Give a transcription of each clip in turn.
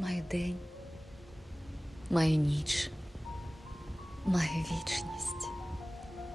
Маю день, маю ніч, маю вічність,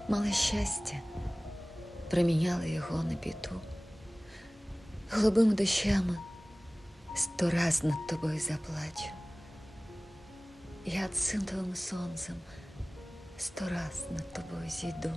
мале щастя, приміняли його на біду. Голубими дощами сто раз над тобою заплачу. Я цинтовим сонцем сто раз над тобою зійду.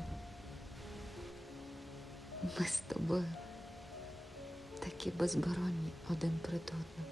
Ми з тобою такі безборонні один перед одним.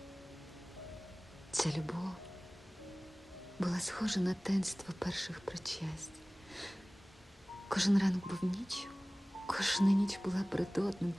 Ця любов була схожа на таїнство перших причасть. Кожен ранок був ніч, кожна ніч була перед одним.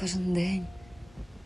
Кожен день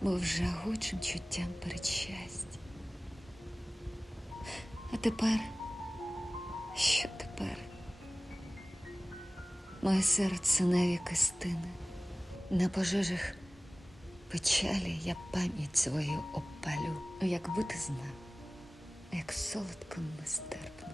був жагучим чуттям передщастя. А тепер, що тепер? Моє серце навіки стине. На пожежах печалі я пам'ять свою опалю. як бути знав, як солодко нестерпно.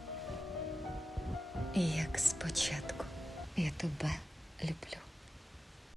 І як спочатку я тебе люблю.